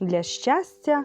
Для щастя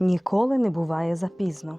ніколи не буває запізно.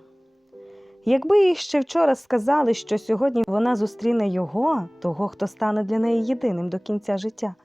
Якби їй ще вчора сказали, що сьогодні вона зустріне його, того, хто стане для неї єдиним до кінця життя,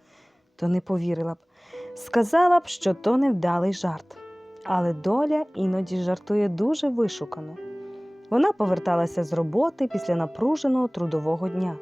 то не повірила б. Сказала б, що то невдалий жарт. Але доля іноді жартує дуже вишукано. Вона поверталася з роботи після напруженого трудового дня.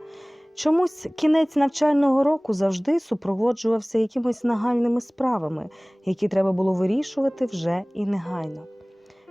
Чомусь кінець навчального року завжди супроводжувався якимись нагальними справами, які треба було вирішувати вже і негайно.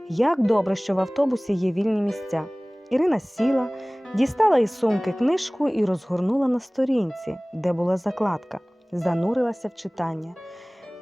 Як добре, що в автобусі є вільні місця. Ірина сіла, дістала із сумки книжку і розгорнула на сторінці, де була закладка, занурилася в читання.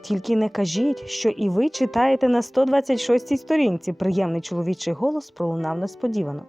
Тільки не кажіть, що і ви читаєте на 126-й сторінці. Приємний чоловічий голос пролунав несподівано.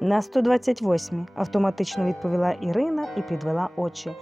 На 128-й, автоматично відповіла Ірина і підвела очі.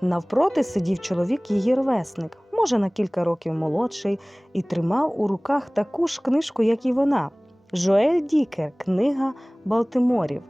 Навпроти сидів чоловік її ровесник, може на кілька років молодший, і тримав у руках таку ж книжку, як і вона. Жоель Дікер, книга Балтиморів.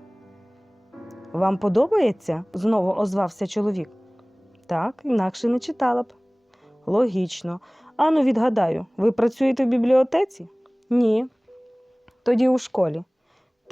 Вам подобається? знову озвався чоловік. Так, інакше не читала б. Логічно. Ану, відгадаю, ви працюєте в бібліотеці? Ні. Тоді у школі.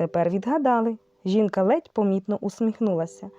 Тепер відгадали. Жінка ледь помітно усміхнулася.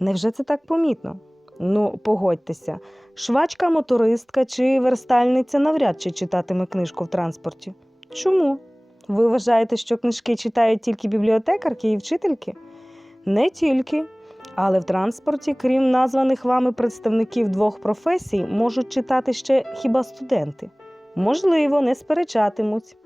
Невже це так помітно? Ну, погодьтеся, швачка, мотористка чи верстальниця навряд чи читатиме книжку в транспорті. Чому? Ви вважаєте, що книжки читають тільки бібліотекарки і вчительки? Не тільки. Але в транспорті, крім названих вами представників двох професій, можуть читати ще хіба студенти. Можливо, не сперечатимуть.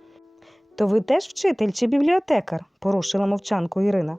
То ви теж вчитель чи бібліотекар? порушила мовчанку Ірина.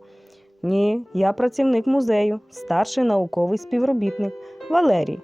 Ні, я працівник музею, старший науковий співробітник Валерій.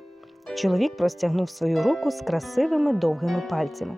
Чоловік простягнув свою руку з красивими довгими пальцями.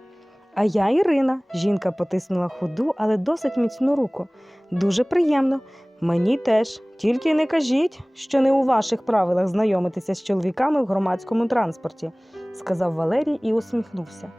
А я Ірина. Жінка потиснула худу, але досить міцну руку. Дуже приємно. Мені теж. Тільки не кажіть, що не у ваших правилах знайомитися з чоловіками в громадському транспорті, сказав Валерій і усміхнувся.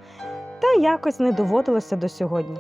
Та якось не доводилося до сьогодні.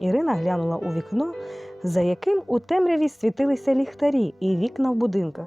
Ірина глянула у вікно, за яким у темряві світилися ліхтарі і вікна в будинках.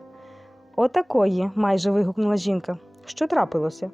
Отакої, майже вигукнула жінка. Що трапилося?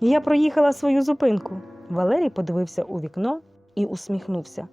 Я проїхала свою зупинку. Валерій подивився у вікно і усміхнувся.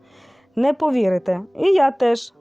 Не повірите, і я теж.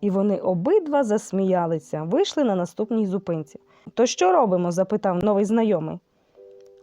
І вони обидва засміялися, вийшли на наступній зупинці. То що робимо? запитав новий знайомий.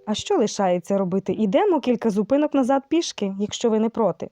А що лишається робити? Ідемо кілька зупинок назад пішки, якщо ви не проти.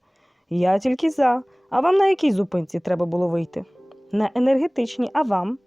Я тільки за. А вам на якій зупинці треба було вийти? На енергетичній, а вам?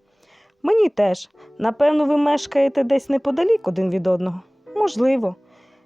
Мені теж. Напевно, ви мешкаєте десь неподалік один від одного. Можливо.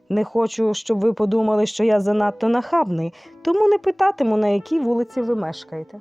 Не хочу, щоб ви подумали, що я занадто нахабний, тому не питатиму, на якій вулиці ви мешкаєте.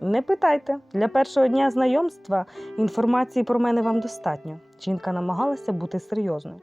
Не питайте, для першого дня знайомства інформації про мене вам достатньо. Жінка намагалася бути серйозною.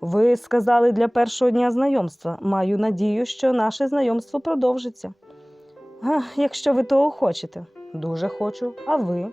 Ви сказали для першого дня знайомства. Маю надію, що наше знайомство продовжиться. «Га, Якщо ви того хочете, дуже хочу. А ви?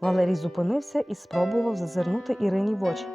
Валерій зупинився і спробував зазирнути Ірині в очі.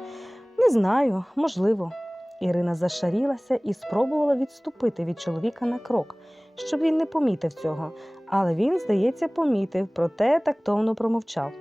Не знаю, можливо. Ірина зашарілася і спробувала відступити від чоловіка на крок, щоб він не помітив цього. Але він, здається, помітив, проте тактовно промовчав.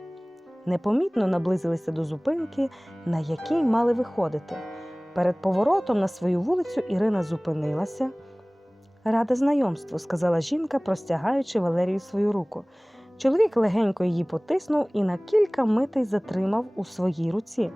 Непомітно наблизилися до зупинки, на якій мали виходити. Перед поворотом на свою вулицю Ірина зупинилася. Рада знайомству, сказала жінка, простягаючи Валерію свою руку. Чоловік легенько її потиснув і на кілька митей затримав у своїй руці.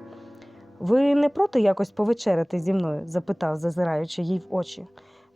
Ви не проти якось повечеряти зі мною? запитав, зазираючи їй в очі.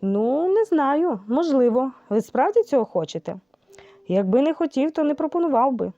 Ну, не знаю, можливо. Ви справді цього хочете? Якби не хотів, то не пропонував би.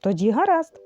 Тоді гаразд.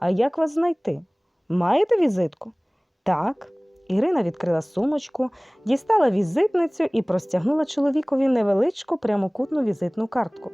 А як вас знайти? Маєте візитку? Так. Ірина відкрила сумочку, дістала візитницю і простягнула чоловікові невеличку прямокутну візитну картку.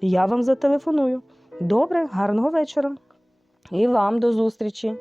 Я вам зателефоную. Добре, гарного вечора. І вам до зустрічі.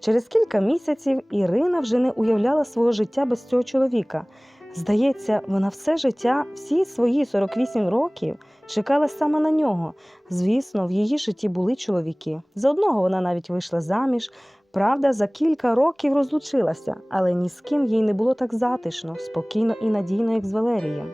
Через кілька місяців Ірина вже не уявляла свого життя без цього чоловіка. Здається, вона все життя, всі свої 48 років, чекала саме на нього. Звісно, в її житті були чоловіки. За одного вона навіть вийшла заміж. Правда, за кілька років розлучилася, але ні з ким їй не було так затишно, спокійно і надійно, як з Валерієм.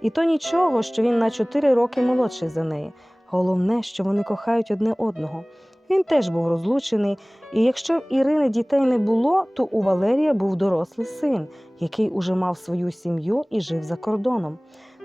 І то нічого, що він на чотири роки молодший за неї. Головне, що вони кохають одне одного. Він теж був розлучений, і якщо в Ірини дітей не було, то у Валерія був дорослий син, який уже мав свою сім'ю і жив за кордоном.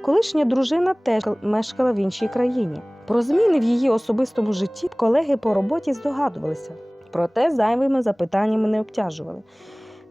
Колишня дружина теж мешкала в іншій країні. Про зміни в її особистому житті колеги по роботі здогадувалися, проте зайвими запитаннями не обтяжували.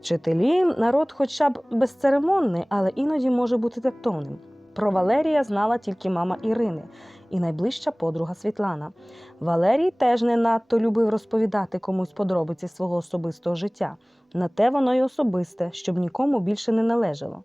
Вчителі народ, хоча б безцеремонний, але іноді може бути тактовним. Про Валерія знала тільки мама Ірини і найближча подруга Світлана. Валерій теж не надто любив розповідати комусь подробиці свого особистого життя. На те воно й особисте, щоб нікому більше не належало.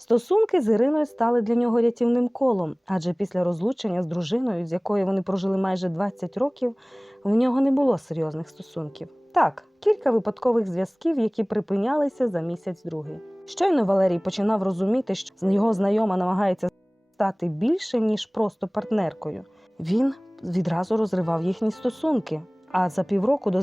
Стосунки з Іриною стали для нього рятівним колом, адже після розлучення з дружиною, з якою вони прожили майже 20 років, в нього не було серйозних стосунків. Так, кілька випадкових зв'язків, які припинялися за місяць другий. Щойно Валерій починав розуміти, що його знайома намагається стати більше, ніж просто партнеркою. Він відразу розривав їхні стосунки. А за півроку до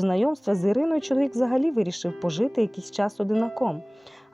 знайомства з Іриною чоловік взагалі вирішив пожити якийсь час одинаком,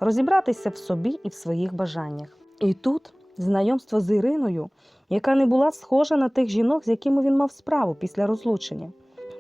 розібратися в собі і в своїх бажаннях. І тут знайомство з Іриною, яка не була схожа на тих жінок, з якими він мав справу після розлучення.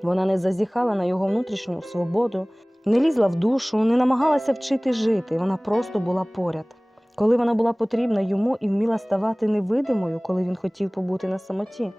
Вона не зазіхала на його внутрішню свободу, не лізла в душу, не намагалася вчити жити. Вона просто була поряд. Коли вона була потрібна йому і вміла ставати невидимою, коли він хотів побути на самоті.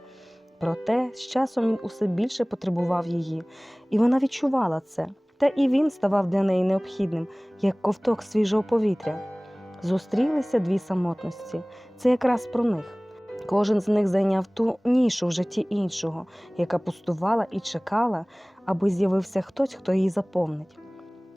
Проте з часом він усе більше потребував її, і вона відчувала це. Та і він ставав для неї необхідним, як ковток свіжого повітря. Зустрілися дві самотності. Це якраз про них. Кожен з них зайняв ту нішу в житті іншого, яка пустувала і чекала, аби з'явився хтось, хто її заповнить.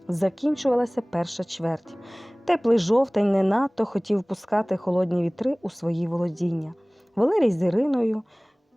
Закінчувалася перша чверть. Теплий жовтень не надто хотів пускати холодні вітри у свої володіння. Валерій з Іриною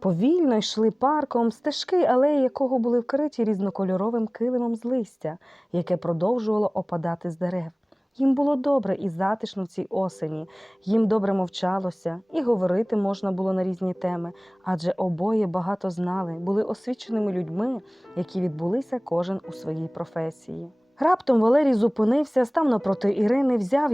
повільно йшли парком, стежки алеї якого були вкриті різнокольоровим килимом з листя, яке продовжувало опадати з дерев. Їм було добре і затишно в цій осені, їм добре мовчалося, і говорити можна було на різні теми, адже обоє багато знали, були освіченими людьми, які відбулися кожен у своїй професії. Раптом Валерій зупинився, став напроти Ірини, взяв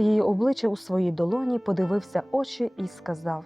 її обличчя у свої долоні, подивився очі і сказав: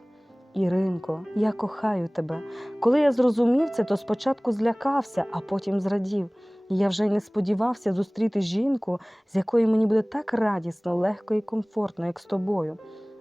Іринко, я кохаю тебе. Коли я зрозумів це, то спочатку злякався, а потім зрадів. Я вже й не сподівався зустріти жінку, з якою мені буде так радісно, легко і комфортно, як з тобою.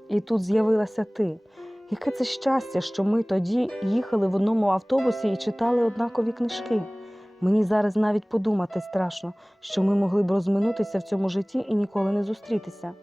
І тут з'явилася ти. Яке це щастя, що ми тоді їхали в одному автобусі і читали однакові книжки. Мені зараз навіть подумати страшно, що ми могли б розминутися в цьому житті і ніколи не зустрітися.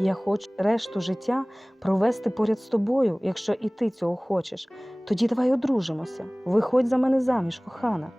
Я хочу решту життя провести поряд з тобою, якщо і ти цього хочеш. Тоді давай одружимося. Виходь за мене заміж, кохана.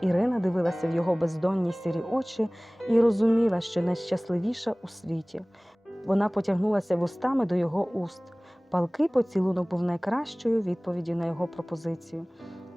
Ірина дивилася в його бездонні сірі очі і розуміла, що найщасливіша у світі. Вона потягнулася вустами до його уст. Палкий поцілунок був найкращою відповіддю на його пропозицію.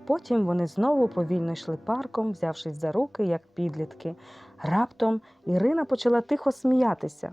Потім вони знову повільно йшли парком, взявшись за руки, як підлітки. Раптом Ірина почала тихо сміятися.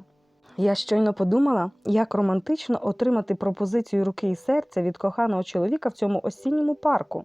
Я щойно подумала, як романтично отримати пропозицію руки і серця від коханого чоловіка в цьому осінньому парку.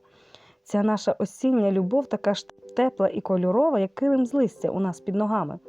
Ця наша осіння любов така ж тепла і кольорова, як килим з листя у нас під ногами.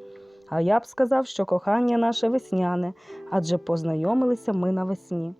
А я б сказав, що кохання наше весняне, адже познайомилися ми навесні.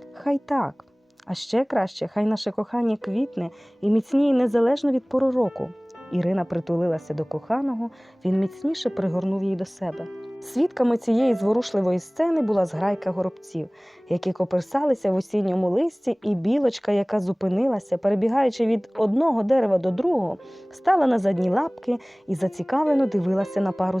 Хай так. А ще краще, хай наше кохання квітне і міцніє незалежно від пору року. Ірина притулилася до коханого, він міцніше пригорнув її до себе. Свідками цієї зворушливої сцени була зграйка горобців, які коперсалися в осінньому листі, і білочка, яка зупинилася, перебігаючи від одного дерева до другого, стала на задні лапки і зацікавлено дивилася на пару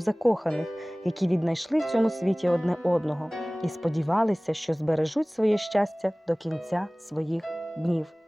закоханих, які віднайшли в цьому світі одне одного, і сподівалися, що збережуть своє щастя до кінця своїх днів.